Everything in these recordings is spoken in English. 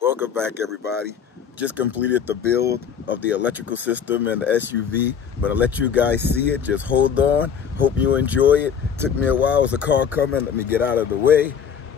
Welcome back everybody. Just completed the build of the electrical system and the SUV. I'm gonna let you guys see it. Just hold on. Hope you enjoy it. Took me a while. Was a car coming. Let me get out of the way.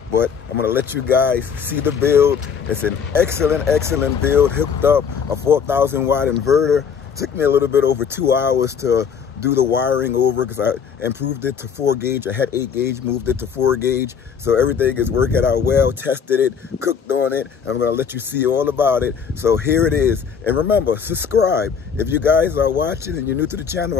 But I'm gonna let you guys see the build. It's an excellent, excellent build. Hooked up a 4,000 watt inverter. Took me a little bit over two hours to do the wiring over because I improved it to four gauge. I had eight gauge, moved it to four gauge. So everything is working out well, tested it, cooked on it. I'm gonna let you see all about it. So here it is. And remember, subscribe. If you guys are watching and you're new to the channel,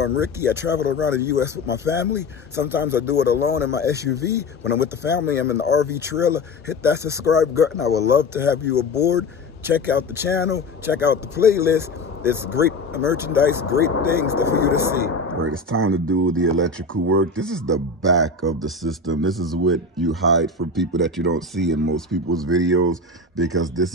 I'm Ricky. I travel around the US with my family. Sometimes I do it alone in my SUV. When I'm with the family, I'm in the RV trailer. Hit that subscribe button. I would love to have you aboard. Check out the channel, check out the playlist. There's great merchandise, great things for you to see. All right, it's time to do the electrical work. This is the back of the system. This is what you hide from people that you don't see in most people's videos because this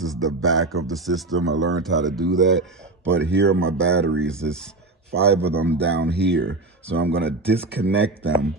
is the back of the system. I learned how to do that. But here are my batteries. There's five of them down here. So I'm gonna disconnect them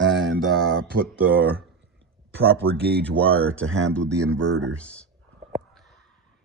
and uh, put the proper gauge wire to handle the inverters.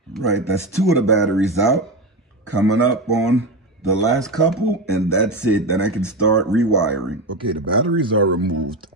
Right, that's two of the batteries out coming up on the last couple and that's it. Then I can start rewiring. Okay, the batteries are removed.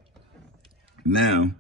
Now,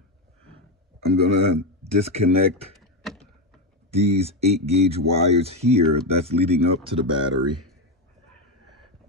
I'm gonna disconnect these eight gauge wires here that's leading up to the battery.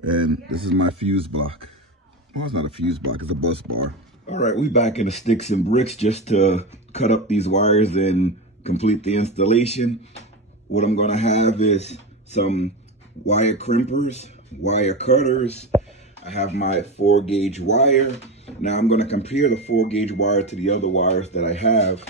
And this is my fuse block. Well, it's not a fuse block, it's a bus bar. All right, we back in the sticks and bricks just to cut up these wires and complete the installation. What I'm gonna have is some wire crimpers, wire cutters. I have my four gauge wire. Now I'm gonna compare the four gauge wire to the other wires that I have.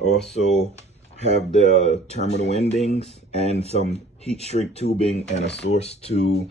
Also have the terminal endings and some heat shrink tubing and a source to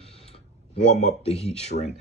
warm up the heat shrink.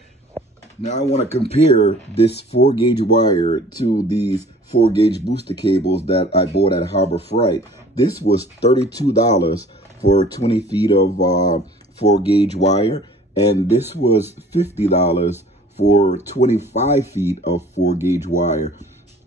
Now I wanna compare this four gauge wire to these four gauge booster cables that I bought at Harbor Freight. This was $32 for 20 feet of uh, 4 gauge wire. And this was $50 for 25 feet of 4 gauge wire.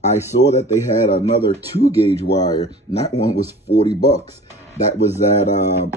I saw that they had another 2 gauge wire. And that one was 40 bucks. That was at uh,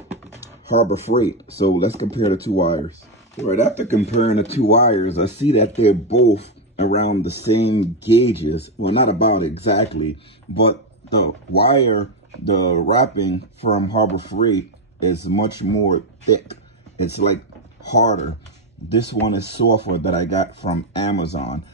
Harbor Freight. So let's compare the two wires. Right, after comparing the two wires, I see that they're both around the same gauges. Well, not about exactly, but the wire, the wrapping from Harbor Freight is much more thick. It's like harder. This one is softer that I got from Amazon.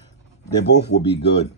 They both will be good.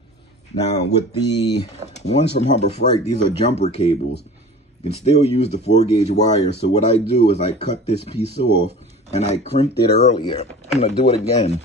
Now with the ones from Harbor Freight, these are jumper cables. You can still use the four gauge wire. So what I do is I cut this piece off and I crimped it earlier. I'm gonna do it again.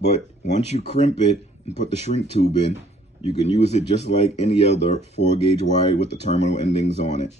But once you crimp it and put the shrink tube in, you can use it just like any other four gauge wire with the terminal endings on it.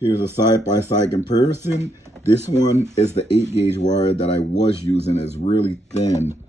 Here's a side-by-side -side comparison. This one is the 8 gauge wire that I was using is really thin.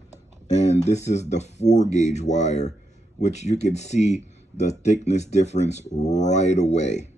And this is the 4 gauge wire, which you can see the thickness difference right away.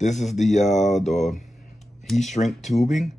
This is the, uh, the heat shrink tubing.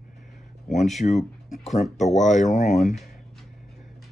Once you crimp the wire on,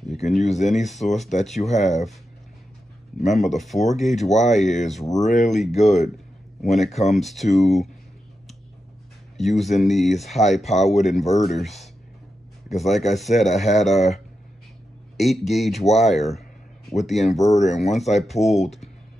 you can use any source that you have. Remember, the 4 gauge wire is really good when it comes to using these high powered inverters. Because like I said I had a 8 gauge wire with the inverter and once I pulled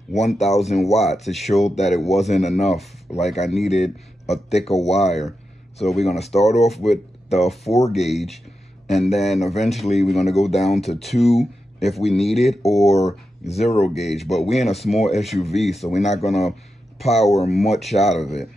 1000 watts it showed that it wasn't enough. Like I needed a thicker wire. So we're going to start off with the 4 gauge and then eventually we're going to go down to 2 if we need it or 0 gauge but we're in a small SUV so we're not going to power much out of it.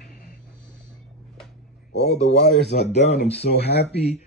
All the wires are done. I'm so happy.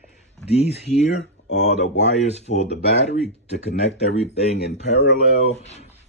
These here are the wires for the battery to connect everything in parallel.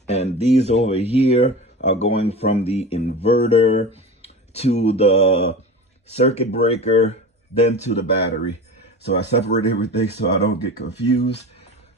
And these over here are going from the inverter to the circuit breaker, then to the battery. So I separate everything so I don't get confused.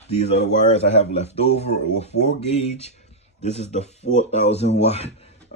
These are the wires I have left over or 4 gauge. This is the 4,000 watt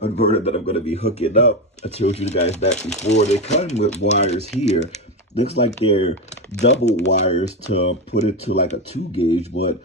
inverter that I'm going to be hooking up. I told you guys that before. They come with wires here. Looks like they're double wires to put it to like a 2 gauge, but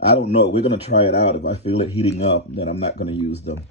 I don't know. We're going to try it out. If I feel it heating up, then I'm not going to use them.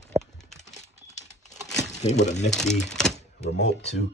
Came with a nifty remote too,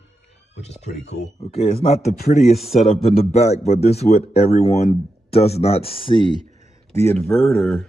which is pretty cool. Okay, it's not the prettiest setup in the back, but this is what everyone does not see. The inverter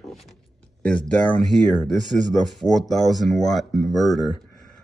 is down here. This is the 4000 watt inverter.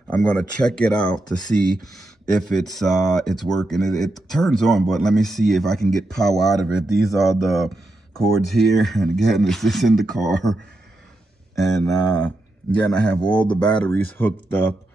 I'm gonna check it out to see if it's uh it's working. It, it, turns on, but let me see if I can get power out of it. These are the cords here, and again, this is in the car. And uh again, I have all the batteries hooked up.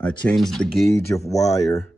I changed the gauge of wire.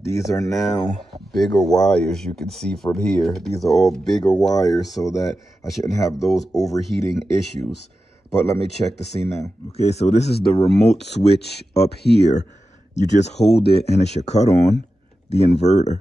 These are now bigger wires you can see from here. These are all bigger wires so that I shouldn't have those overheating issues. But let me check to see now. Okay, so this is the remote switch up here. You just hold it and it should cut on the inverter.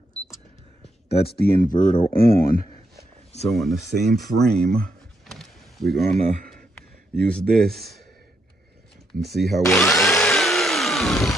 That's the inverter on. So in the same frame, we're gonna use this and see how well it goes.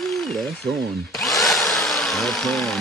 Ooh, that's on. That's on.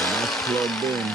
And that's plugged in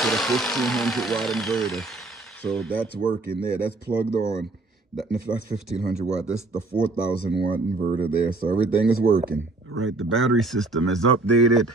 to the 1500 watt inverter. So that's working there. That's plugged on. That, that's 1500 watt. That's the 4000 watt inverter there. So everything is working. All right, the battery system is updated.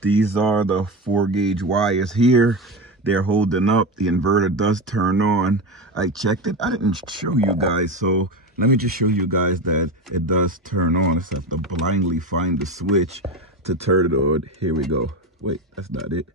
These are the four gauge wires here. They're holding up. The inverter does turn on. I checked it. I didn't show you guys. So let me just show you guys that it does turn on. I have to blindly find the switch to turn it on. Here we go. Wait, that's not it.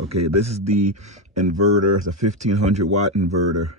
Okay, this is the inverter. It's a 1500 watt inverter.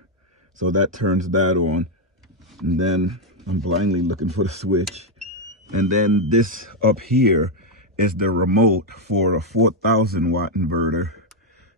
So that turns that on. And then I'm blindly looking for the switch. And then this up here is the remote for a 4000 watt inverter.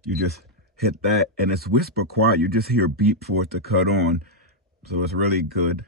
You just hit that and it's whisper quiet. You just hear beep for it to cut on. So it's really good.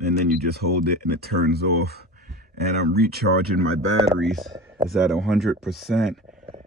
And then you just hold it and it turns off. And I'm recharging my batteries. It's at 100%.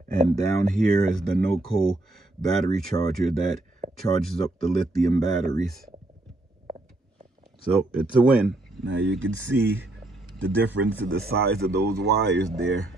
And down here is the NOCO battery charger that charges up the lithium batteries. So it's a win. Now you can see the difference in the size of those wires there.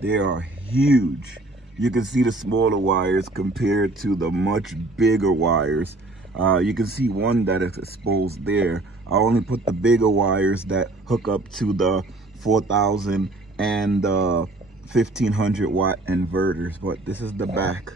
They are huge. You can see the smaller wires compared to the much bigger wires. Uh, you can see one that is exposed there. I only put the bigger wires that hook up to the 4000 and uh, 1500 watt inverters, but this is the back.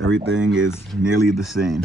Everything is nearly the same.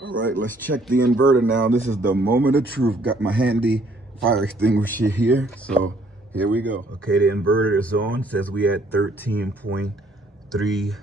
All right, let's check the inverter now. This is the moment of truth. Got my handy fire extinguisher here. So here we go. Okay, the inverter is on. Says we at 13.3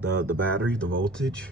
the, the battery, the voltage.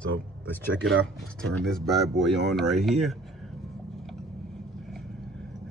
So let's check it out. Let's turn this bad boy on right here.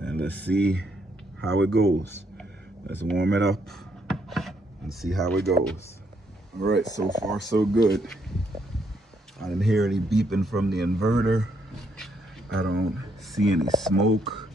And let's see how it goes. Let's warm it up and see how it goes. All right, so far so good. I didn't hear any beeping from the inverter. I don't see any smoke.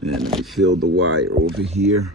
And let me feel the wire over here.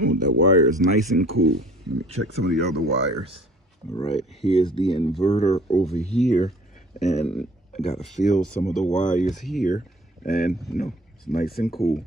Oh, that wire is nice and cool. Let me check some of the other wires. All right, here's the inverter over here. And I gotta feel some of the wires here. And, you know, it's nice and cool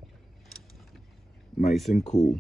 nice and cool.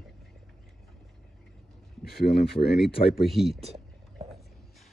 Feeling for any type of heat.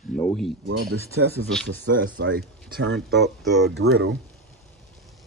No heat. Well, this test is a success. I turned up the griddle.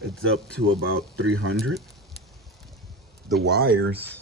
It's up to about 300. The wires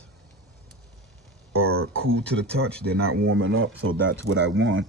are cool to the touch. They're not warming up, so that's what I want.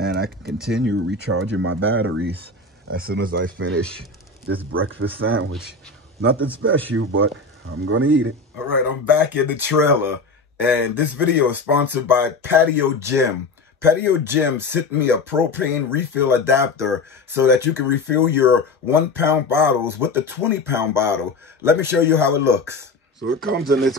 And I can continue recharging my batteries as soon as I finish this breakfast sandwich. Nothing special, but I'm gonna eat it. All right, I'm back in the trailer and this video is sponsored by Patio Gem. Patio Gem sent me a propane refill adapter so that you can refill your one pound bottles with the 20 pound bottle. Let me show you how it looks. So it comes in this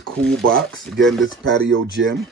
cool box. Again, this Patio Gem.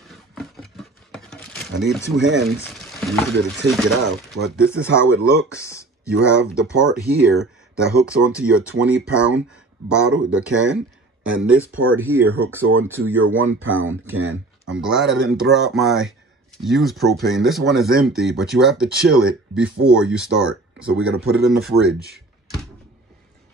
I need two hands usually to take it out, but this is how it looks. You have the part here that hooks onto your 20 pound bottle, the can, and this part here hooks onto your one pound can. I'm glad I didn't throw out my used propane. This one is empty, but you have to chill it before you start. So we're gonna put it in the fridge.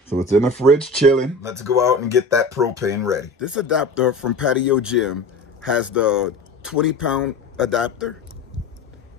So it's in the fridge chilling. Let's go out and get that propane ready. This adapter from Patio Gem has the 20 pound adapter.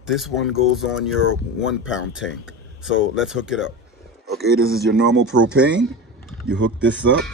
This one goes on your one pound tank. So let's hook it up. Okay, this is your normal propane. You hook this up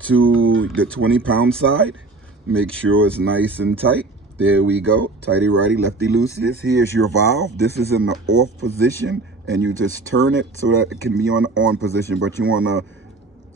to the 20 pound side. Make sure it's nice and tight. There we go. Tighty righty, lefty loosey. This here is your valve. This is in the off position and you just turn it so that it can be on the on position. But you want to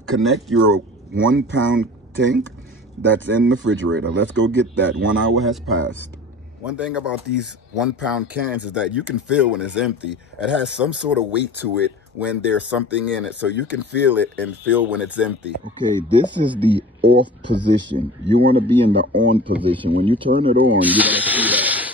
connect your one pound tank that's in the refrigerator. Let's go get that. One hour has passed. One thing about these one pound cans is that you can feel when it's empty. It has some sort of weight to it when there's something in it. So you can feel it and feel when it's empty. Okay, this is the off position. You want to be in the on position. When you turn it on, you're going to see that.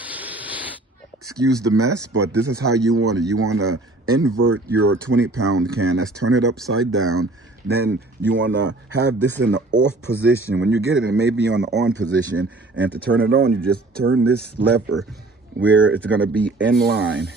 Excuse the mess, but this is how you want it. You want to invert your 20 pound can. Let's turn it upside down then you want to have this in the off position. When you get it, it may be on the on position. And to turn it on, you just turn this lever where it's going to be in line.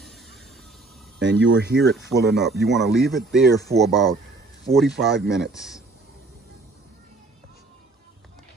And you will hear it filling up. You want to leave it there for about 45 minutes.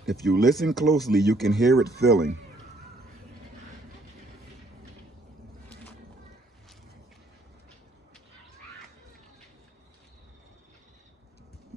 If you listen closely, you can hear it filling.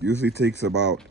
Usually takes about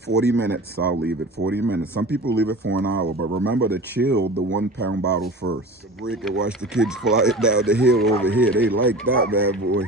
40 minutes. I'll leave it 40 minutes. Some people leave it for an hour, but remember to chill the one pound bottle first. Break and watch the kids fly it down the hill over here. They like that bad boy.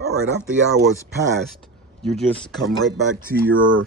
All right, after the hour's passed, you just come right back to your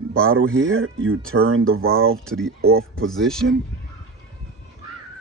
bottle here. You turn the valve to the off position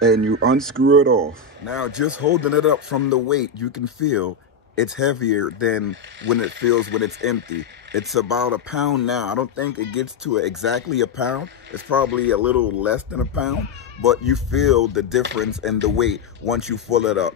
and you unscrew it off. Now, just holding it up from the weight, you can feel it's heavier than when it feels when it's empty. It's about a pound now. I don't think it gets to exactly a pound. It's probably a little less than a pound, but you feel the difference in the weight once you fill it up.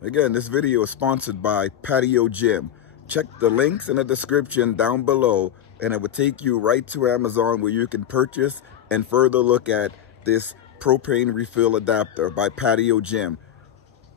Again, this video is sponsored by Patio Gem. Check the links in the description down below and it will take you right to Amazon where you can purchase and further look at this propane refill adapter by Patio Gem.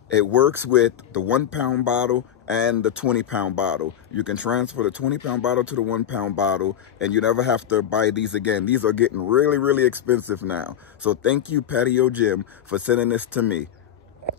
It works with the one pound bottle and the 20 pound bottle. You can transfer the 20 pound bottle to the one pound bottle and you never have to buy these again. These are getting really, really expensive now. So thank you Patio Gem for sending this to me.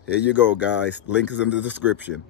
Here you go guys. Link is in the description.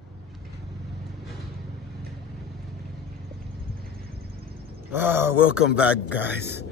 Ah, welcome back guys.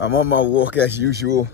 I'm on my walk as usual.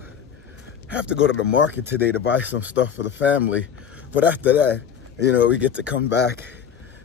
Have to go to the market today to buy some stuff for the family. But after that, you know, we get to come back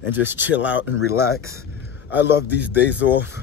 and just chill out and relax. I love these days off.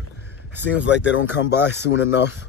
Seems like they don't come by soon enough.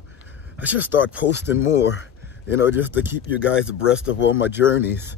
I should start posting more, you know, just to keep you guys abreast of all my journeys.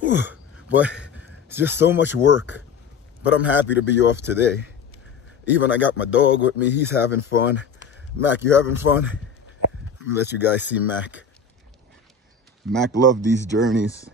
Whew. But it's just so much work. But I'm happy to be off today. Even I got my dog with me. He's having fun. Mac, you having fun? Let let you guys see Mac. Mac loved these journeys.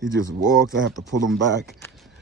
He just walks. I have to pull him back.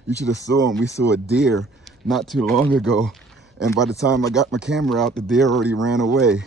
You should have saw him. We saw a deer not too long ago. And by the time I got my camera out, the deer already ran away.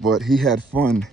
But he had fun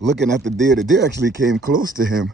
looking at the deer. The deer actually came close to him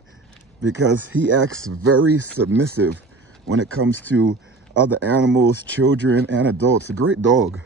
because he acts very submissive when it comes to other animals, children, and adults. A great dog.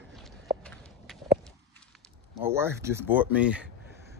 My wife just bought me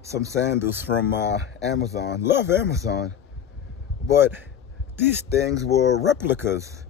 some sandals from uh, Amazon. Love Amazon. But these things were replicas.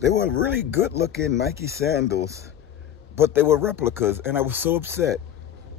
They were really good looking Nike sandals, but they were replicas. And I was so upset.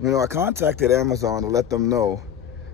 You know, I contacted Amazon to let them know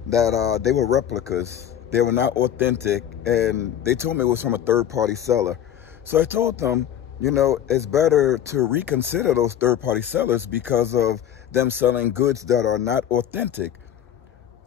that uh, they were replicas. They were not authentic. And they told me it was from a third party seller. So I told them, you know, it's better to reconsider those third party sellers because of them selling goods that are not authentic.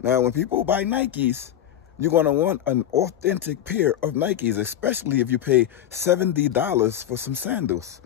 Now, when people buy Nikes, you're going to want an authentic pair of Nikes, especially if you pay $70 for some sandals.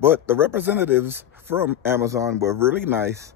But the representatives from Amazon were really nice.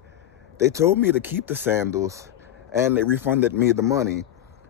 They told me to keep the sandals and they refunded me the money.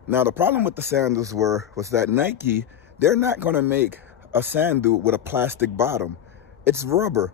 Now, the problem with the sandals were was that Nike, they're not going to make a sandal with a plastic bottom. It's rubber.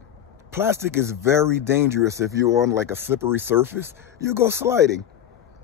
Plastic is very dangerous if you're on like a slippery surface. You go sliding.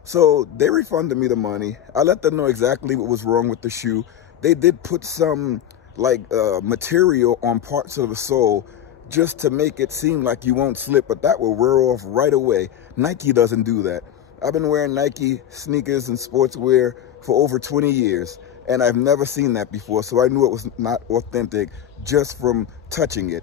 So they refunded me the money. I let them know exactly what was wrong with the shoe. They did put some like uh, material on parts of the sole just to make it seem like you won't slip, but that will wear off right away. Nike doesn't do that. I've been wearing Nike sneakers and sportswear for over 20 years, And I've never seen that before, so I knew it was not authentic just from touching it.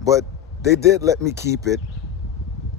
But they did let me keep it.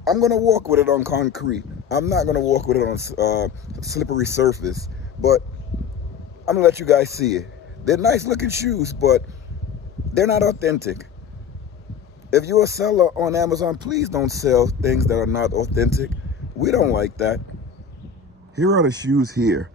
I'm gonna walk with it on concrete. I'm not gonna walk with it on uh, slippery surface, but I'm gonna let you guys see it. They're nice looking shoes, but they're not authentic. If you're a seller on Amazon, please don't sell things that are not authentic. We don't like that. Here are the shoes here.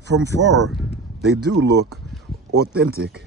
From far, they do look authentic.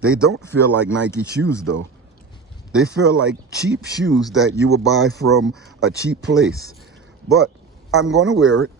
They don't feel like Nike shoes though. They feel like cheap shoes that you would buy from a cheap place. But I'm gonna wear it.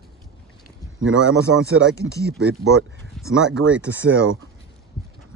You know, Amazon said I can keep it, but it's not great to sell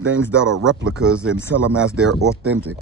things that are replicas and sell them as they're authentic.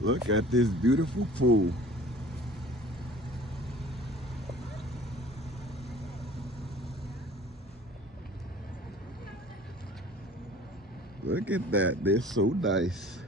Look at this beautiful pool. Look at that, they're so nice.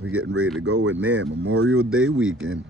We're getting ready to go in there, Memorial Day weekend.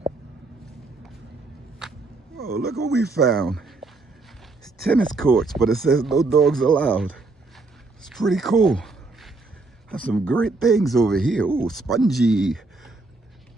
Oh, look what we found It's tennis courts, but it says no dogs allowed. It's pretty cool. Have some great things over here. Ooh, spongy.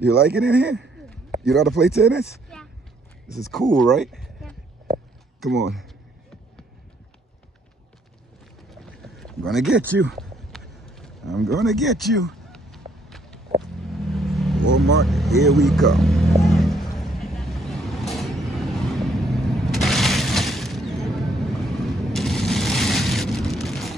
You like it in here? You know how to play tennis? Yeah. This is cool, right? Yeah. Come on. I'm gonna get you. I'm gonna get you. Walmart, here we come.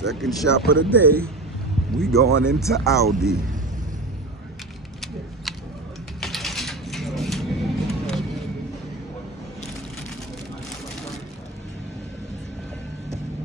Second shop of the day, we going into Aldi.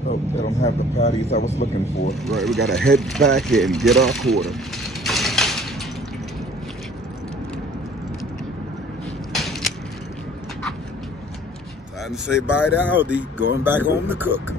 Oh, they don't have the patties I was looking for. Right, we gotta head back and get our quarter. Time say bye to Aldi, going back home to cook.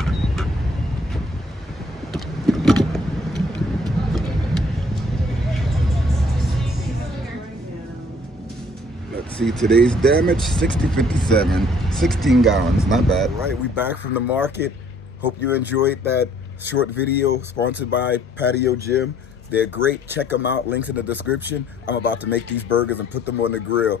Let's see, today's damage, 6057, 16 gallons, not bad. All right, we back from the market. Hope you enjoyed that short video sponsored by Patio Gem. They're great, check them out, links in the description. I'm about to make these burgers and put them on the grill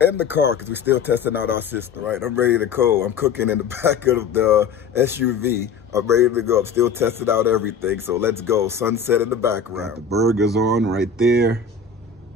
and the car because we're still testing out our system. Right, I'm ready to go. I'm cooking in the back of the uh, SUV. I'm ready to go. I'm still testing out everything. So let's go. Sunset in the background. Got the burgers on right there.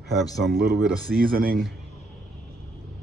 Have some little bit of seasoning.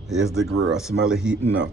Here's the grill. I smell it heating up.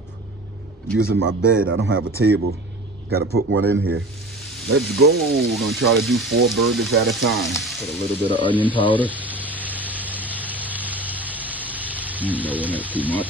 Using my bed. I don't have a table. Got to put one in here. Let's go. We're going to try to do four burgers at a time. Put a little bit of onion powder. No has too much.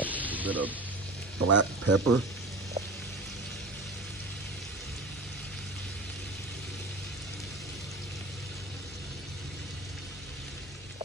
A bit of black pepper.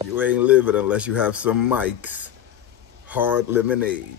You ain't living unless you have some Mike's hard lemonade.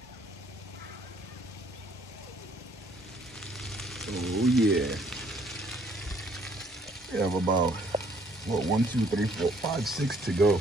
Oh yeah. We have about, what, one, two, three, four, five, six to go.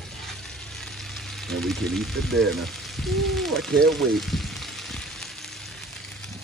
And we can eat the dinner. Ooh, I can't wait.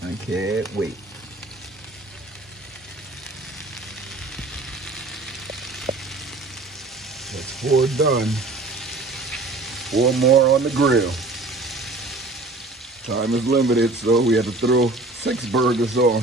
I can't wait. That's four done. Four more on the grill. Time is limited, so we had to throw six burgers on.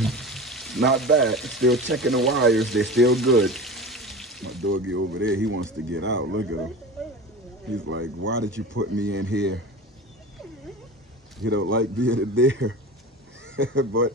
Not bad. Still checking the wires. They're still good. Doggy over there, he wants to get out. Look at him. He's like, why did you put me in here? He don't like being in there. but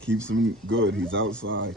keeps him good. He's outside.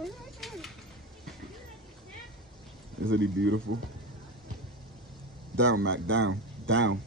Isn't he beautiful? Down, Mac, down. Down.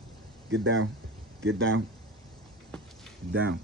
Get down. Get down. Down.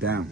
Down.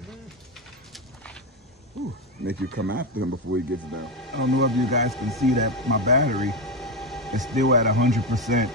Ooh, make you come after him before he gets down. I don't know if you guys can see that my battery is still at 100%.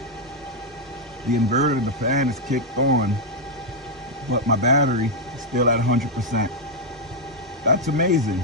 The inverter, the fan is kicked on, but my battery is still at 100%. That's amazing.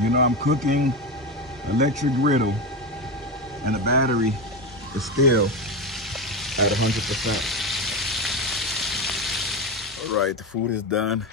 You know, I'm cooking electric griddle and the battery is still at 100%. All right, the food is done.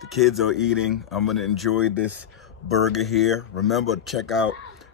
The kids are eating. I'm gonna enjoy this burger here. Remember, check out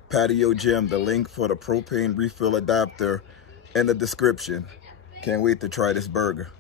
Patio Gem, the link for the propane refill adapter in the description. Can't wait to try this burger.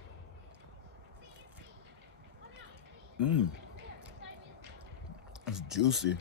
Mmm. It's juicy.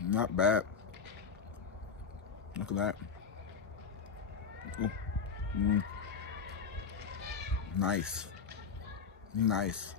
Not bad. Look at that. Mm. Nice. Nice.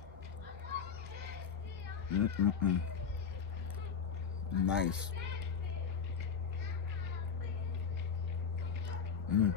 Mm-mm-mm. Nice. Mm.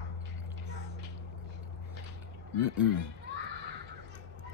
Mm-mm.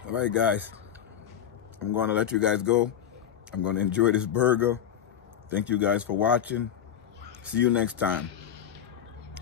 All right, guys. I'm going to let you guys go. I'm going to enjoy this burger. Thank you guys for watching. See you next time.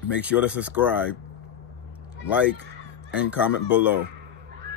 Make sure to subscribe, like, and comment below.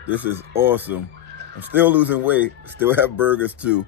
This is awesome. I'm still losing weight. Still have burgers too.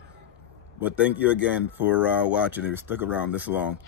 But thank you again for uh, watching if you stuck around this long.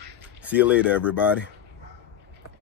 See you later, everybody.